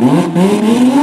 Música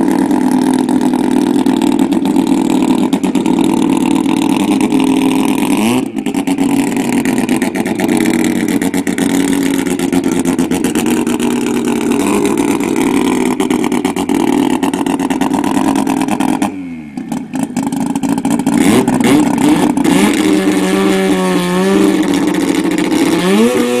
Música